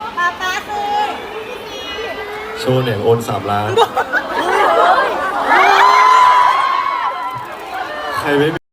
ป๊าป๊าคือโชว์เนี่ยโอนสามล้าน ใครไม่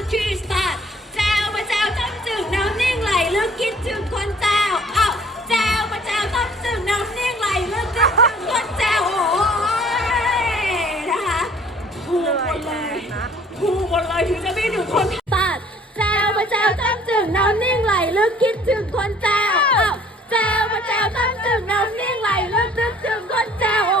หนึ่งคนตัดแจวมาแจวต้มจึงน้ำนิ่งไหลลึกคิดถึงคนแจวอ้าวแจวมาแจวต้มจึงน้ำนิ่งไหลลึกนึกถึงคนแจวโอ้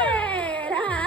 ยนะคะ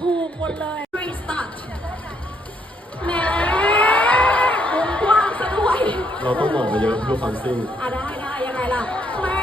ถูกหมดเลย restart แหม่วงกว้างซะด้วยเราต้องบอกมาเยอะเพื่อความซิ่งอะได้ได้ยังไงล่ะแหม่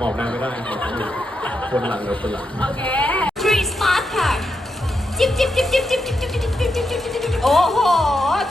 บอกได้ไม่ได้บอกต้องมีคนหลังเดี๋ยวคนหลัง โอเค จิ๊บจิ๊บจิ๊บจิ๊บจิ๊บจิ๊บจิ๊บจิ๊บจิ๊บจิ๊บจิ๊บจิ๊บจิ๊บโอ้โห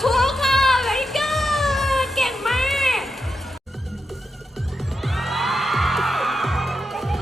ถูกค่ะ very good เก่งมาก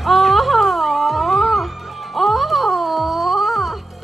โอ้โห โอ้โห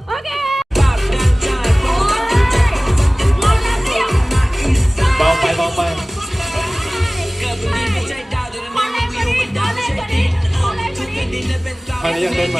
โอเคโอ้ยเราจะเสียงเบาไปเบาไป ขอแรงกว่านี้ขอแรงกว่านี้ขอแรงกว่านี้ ทางนี้ยังเต้นไหม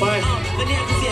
ไป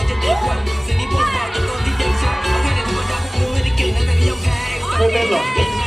ไม่เต้นหรอ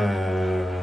เทรน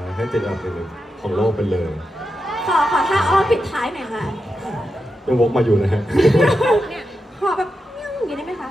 ด้วยนะคะให้ติดอันดับหนึ่งของโลกไปเลยขอขอท่าอ้อมปิดท้ายหน่อยค่ะ ยังวกมาอยู่นะฮะ ขอแบบเงี้ยวอย่างนี้ได้ไหมคะ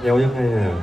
เดี๋ยวยังไงอะ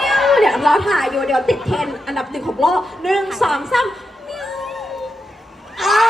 เงี้ยวเดี๋ยวเราถ่ายอยู่เดี๋ยวติดเทรนด์อันดับหนึ่งของโลกหนึ่งสองสามเงี้ยวอ้า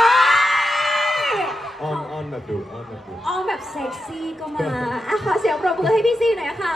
ยอ้อนอ้อนแบบดูอ้อนแบบดูอ้อมแบบเซ็กซี่ก็มาอะขอเสียงปรบมือให้พี่ซีหน่อยค่ะ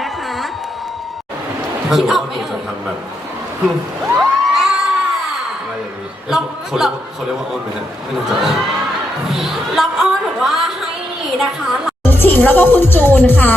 นะคะ ถ้าคิหดนูออ้ออกนไหมหนูเอ่จะยทำแบบอ่าอะไรอย่างนี้ลองเขาเรียกว่าเขาเรียกว่าอ้อนไหมฮะไม่ต้องจะอ้อน ลองอ้อนบอกว่าให้นะคะ ฉิงแล้วก็คุณจูนค่ะ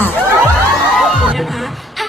นะคะ อะ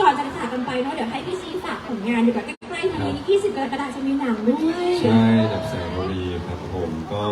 ก่อนจะจากกันไปเนาะ เดี๋ยวให้พี่ซีฝากผลงานดีกว่าใกล้ๆทีนี้20กรกฎาคมจะมีหนังด้วย ใช่จากแสงระวีครับผมก็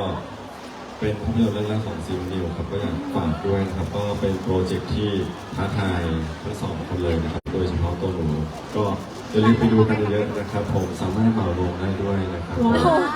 เป็นภาพยนตร์เรื่องแรกของซิมนิวครับก็อยากฝากด้วยนะครับก็เป็นโปรเจกต์ที่ท้าทายทั้งสองคนเลยนะครับ โดยเฉพาะตัวหนูก็อย่าลืมไปดูกันเยอะๆนะครับ ผมสามารถเหมาลงได้ด้วยนะครับ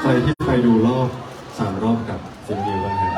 ใครที่ไปดูรอบสามรอบกับซิมนิวบ้างครับ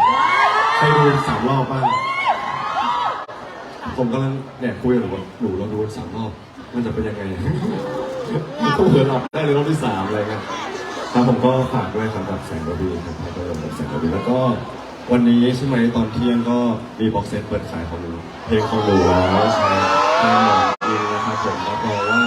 ใครดูสามรอบบ้างผมกำลังเนี่ยคุยกับหนูว่าหนูเราดูสามรอบมันจะเป็นยังไงต้องเผื่อหลับได้เลยรอบที่สามอะไรเงี้ย ครับผมก็ฝากด้วยครับกับแสงระวีครับภาพยนตร์กับแสงระวีแล้วก็วันนี้ใช่ไหมตอนเที่ยงก็มีบ็อกเซตเปิดขายของดูเพลงของหนูแล้วใช่ใช่หมดจริงนะครับผมรับรองว่า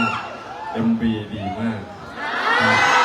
MV ดีมาก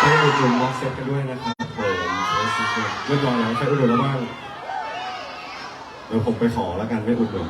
ให้อุดหนุนบ็อกเซตกันด้วยนะครับผมเรียบร้อยแล้วใครอุดหนุนแล้วบ้างเดี๋ยวผมไปขอแล้วกันไม่อุดหนุน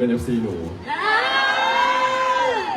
เป็น FC หนูอ่า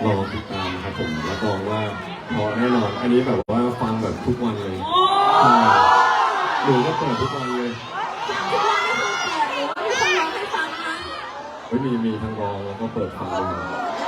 รอติดตามครับผมรับรองว่าพอแน่นอนอันนี้แบบว่าฟังแบบทุกวันเลยใช่หนูก็เปิดทุกวันเลยทุกวันไม่เคยเปิดหรือว่ามีคนร้องให้ฟังนะไม่มีมีทั้งร้องแล้วก็เปิดฟังด้วย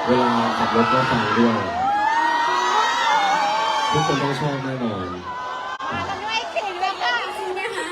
เวลาขับรถก็ฟังด้วยทุกคนต้องชอบแน่นอนซื้อไหมคะ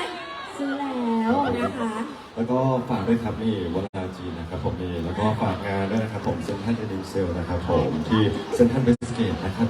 ซื้อแล้วนะคะ แล้วก็ฝากด้วยครับนี่วลา จีนนะครับผมนี่แล้วก็ฝากงานด้วยนะครับผมเซ็นทรัลเอดิเซลนะครับผมที่เซ็นทรัลเวสเกตนะครับ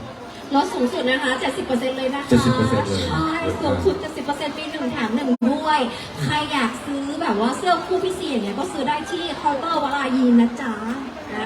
ลดสูงสุดนะคะ 70%เลยนะคะ70%เลย ใช่สูงสุด 70%ปีหนึ่งแถมหนึ่งด้วย ใครอยากซื้อแบบว่าเสื้อคู่พิเศษเนี่ยก็ซื้อได้ที่เคาน์เตอร์วลายีนนะจ๊ะ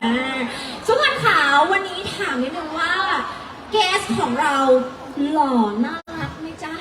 อ่าทุกคนขาววันนี้ถามนิดนึงว่าแกสของเราหล่อน่ารักไหมจ๊ะ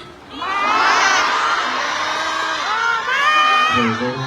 เธอก็ว่า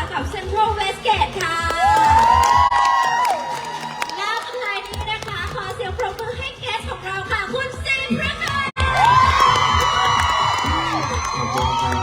ด้วยนะคะกับ Central Westgate ค่ะ แล้วสุดท้ายนี้นะคะขอเสียงปรบมือให้แกสของเราค่ะ คุณซีพระค่ะขอบคุณครับ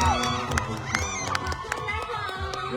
ขอบคุณครับนะคะ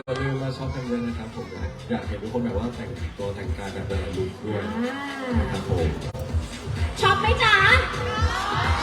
อย่าลืมมาช็อปกันเยอะนะครับผมอยากเห็นทุกคนแบบว่าแต่งตัวแต่งกายแบบแต่ละลุคด้วยนะครับผมชอบไหมจ๊ะ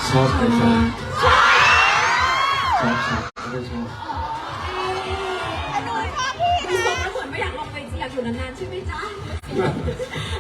ชอบไหมครับชอบชอบไม่ได้ชอบ อยากอยู่นานๆใช่ไหมจ๊ะ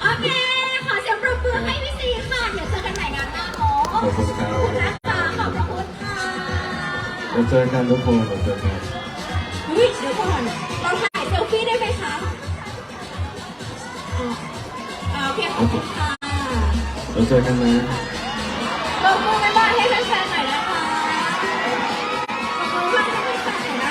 โอเค ขอเสียงปรบมือให้พี่ซีค่ะ เดี๋ยวเจอกันใหม่งานหน้าเนาะขอบคุณครับขอบคุณนะคะขอบพระคุณค่ะเราเจอกันทุกคนเราเจอกันเฮ้ยเดี๋ยวก่อนเราถ่ายเซลฟี่ได้ไหมคะอ๋ออ่าโอเคขอบคุณค่ะเราเจอกันนะ ปรบมือบ๊ายบายให้แฟนๆหน่อยนะคะ